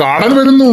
കാടൻ വരുന്നു.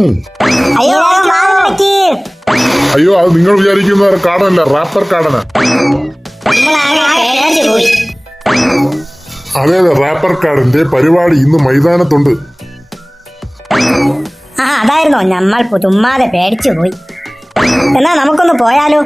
അയ്യോ അത് നിങ്ങൾ വിചാരിക്കുന്ന കാടനല്ല റാപ്പർ കാടന. അതെ അതെ റാപ്പർ കാടന്റെ പരിപാടി ഇന്ന് മൈതാനത്തുണ്ട്. ആ അതായിരുന്നോ? നമ്മൾ ചുമ്മാതെ പേടിച്ചു പോയി. എന്നാ നമുക്കൊന്ന് പോയാലോ?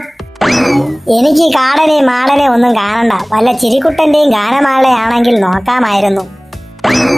എനിക്ക് കാടനെ മാടനെ ഒന്നും കാണണ്ട. വല്ല ചിരിക്കുട്ടന്റെയും ഗാനമാളെ ആണെങ്കിൽ നോക്കാമായിരുന്നു.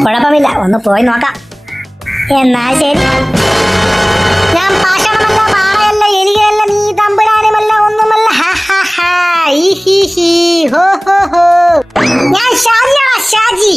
കുഴപ്പമില്ല ഒന്ന് പോയി നോക്കാം. എന്നാ ശരി. ഞാൻ പാഷണമല്ല മാളയല്ല എലിയല്ല നീ തമ്പുരാനുമല്ല ഒന്നുമല്ല. ഞാൻ ഷാജിയാ ഷാജി.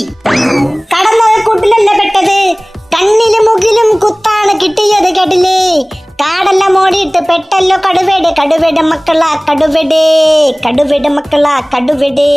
കടന്നത് കൂട്ടിലല്ല പെട്ടത്? കണ്ണിലും മുകിലും കുത്താണ് കിട്ടിയത് കേട്ടില്ലേ കാടെല്ലാം ഓടിയിട്ട് പെട്ടല്ലോ കടുവേട് കടുവേട് മക്കള കടുവേട് കടുവേട് മക്കള കടുവേട്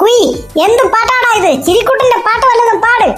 കുയി എന്ത് പാട്ടാടാ ഇത്? ചിരിക്കുട്ടന്റെ പാട്ട് വല്ലതും പാട്.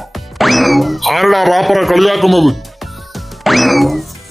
ആരടാ റാപ്പറെ കളിയാക്കുന്നത്?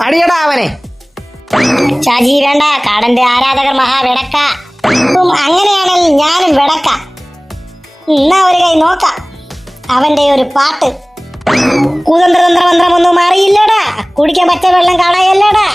അടിയടാ അവനെ. ഷാജി വേണ്ട കാടന്റെ ആരാധകർ മഹാ വെടക്ക. അങ്ങനെയാണെങ്കിൽ ഞാനും വിടക്ക. എന്നാ ഒരു കൈ നോക്കാം. അവന്റെ ഒരു പാട്ട്. കുതന്ത്രതന്ത്രമന്ത്രമൊന്നും മാറിയില്ലടാ. കുടിക്കാൻ പറ്റ വെള്ളം കാണായല്ലടാ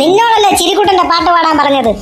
നിന്നോടല്ലേ ചിരിക്കുട്ടന്റെ പാട്ട് പാടാൻ പറഞ്ഞത്?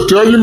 സ്റ്റേജിൽ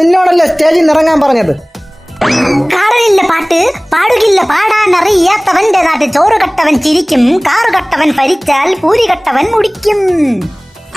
നിന്നോടല്ലേ സ്റ്റേജിൽ ഇറങ്ങാൻ പറഞ്ഞത്? കാടലില്ല പാട്ട് പാടുകില്ല പാടാൻ അറിയാത്തവന്റെ നാട്ടിൽ ചോറ് കട്ടവൻ ചിരിക്കും കാറ് കട്ടവൻ ഭരിച്ചാൽ പൂരി കട്ടവൻ മുടിക്കും.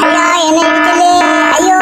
അയ്യോ എന്നെ അയ്യോ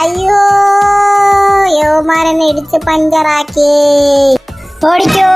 അയ്യാ, യോമാരെന്നെ ഇടിച്ച് പഞ്ചറാക്കി. ഓടിക്കോ.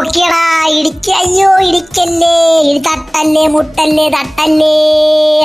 പൊക്കിയടാ ഇടിക്ക. അയ്യോ ഇടിക്കല്ലേ ഇടി തട്ടല്ലേ മുട്ടല്ലേ തട്ടല്ലേ.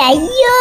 അയ്യോ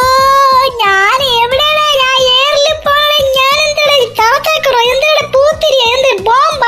ഞാൻ എവിടെയാണ് ഞാൻ ഏറിൽ പോണേ. ഞാൻ എന്താണ് കണക്കാക്കണോ എന്താണ് പൂത്തിരി? എന്ത് ബോംബ?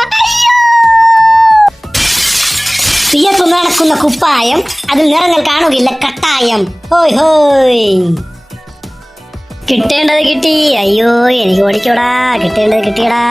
തീയത്തു നടക്കുന്ന കുപ്പായം അതിൽ നിറങ്ങൾ കാണുകയില്ല. കട്ടായം. ഹോയ് ഹോയ്. കിട്ടേണ്ടത് കിട്ടി. അയ്യോ എനിക്ക് ഓടിക്കോടാ. കിട്ടേണ്ടത് കിട്ടിയടാ.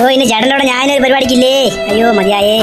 ഓ ഇനി ചേട്ടനോട് ഞാനൊരു പരിപാടിക്കില്ലേ? അയ്യോ മതിയായേ.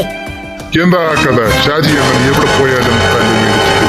എന്താ കഥ? ഷാജി അണ്ണൻ എവിടെ പോയാലും മേടിച്ചിട്ട്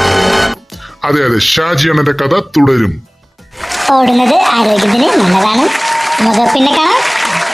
അതെ അതെ ഷാജി അണ്ണന്റെ കഥ തുടരും. ഓടുന്നത് ആരോഗ്യത്തിന് നല്ലതാണ്. നമുക്ക് പിന്നെ കാണാം.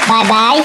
ബൈ ബൈ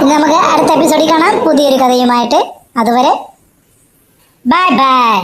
ഇനി നമുക്ക് അടുത്ത എപ്പിസോഡിൽ കാണാം. പുതിയൊരു കഥയുമായിട്ട്. അതുവരെ ബൈ ബൈ